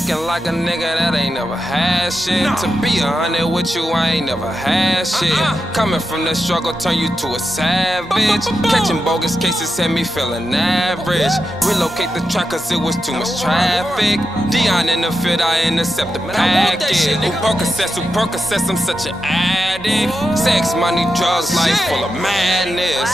Acting like a nigga that ain't never had shit. To be a hundred with you, I ain't never had shit. Coming from the struggle, turn you to a savage. Catching bogus cases had me feeling average. Relocate the track cause it was too much traffic. Dior in the fit, I intercept the package. Who Percocets, who Percocets, I'm such an addict. Sex, money, drugs, life full of madness.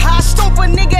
I stomp a nigga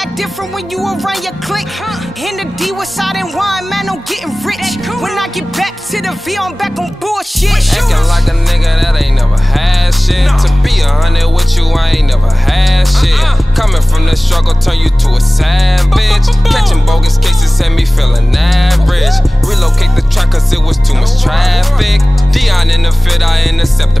but act different when you around your clique. In the D with side and wine, man, I'm getting rich. When I get back to the V, I'm back on bullshit. Acting like a nigga that ain't never had shit. To be a hundred with you, I ain't never had shit. Coming from the struggle, turn you to a savage. Catching bogus cases had me feeling average. Relocate the track cause it was too much traffic. Dior in the fit, I intercept the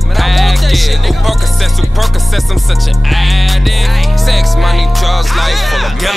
package. Who Percocets, who Percocets, I'm such an addict.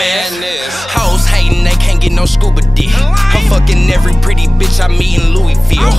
Hoes hating, they can't get no scuba dick. I'm fucking every pretty bitch I meet in Louisville.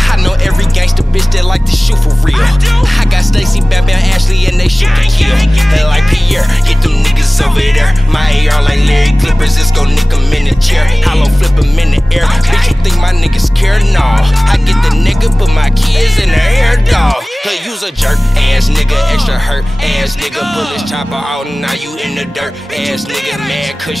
I know every gangster bitch that like to shoot for real. I got Stacy, Bam Bam, Ashley, and they shoot to kill. They like Pierre, get them niggas over there. My AR like Larry Clippers, it's gon' nick 'em in the chair. Hollow flip 'em in the air. Bitch, you think my niggas care? Nah. I get the nigga, put my kids in the air, dog. Hey, use a jerk, ass nigga, extra hurt, ass nigga. Pull his chopper out, and now you in the dirt, ass nigga. Mad, cause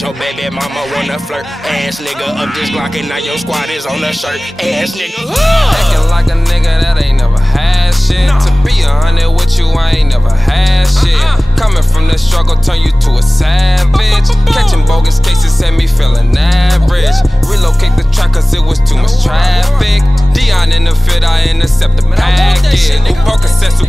your baby mama wanna flirt, ass nigga. Up this block and now your squad is on the shirt, ass nigga. Acting like a nigga that ain't never had shit. To be a hundred with you, I ain't never had shit. Coming from the struggle, turn you to a savage. Catching bogus cases had me feeling average. Relocate the track cause it was too much traffic. Dior in the I intercept the package. Who Percocets, who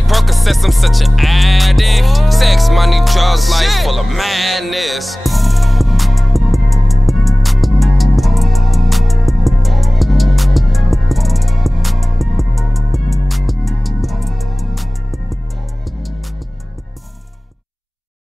Percocets, I'm such an addict. Sex, money, drugs, life full of madness.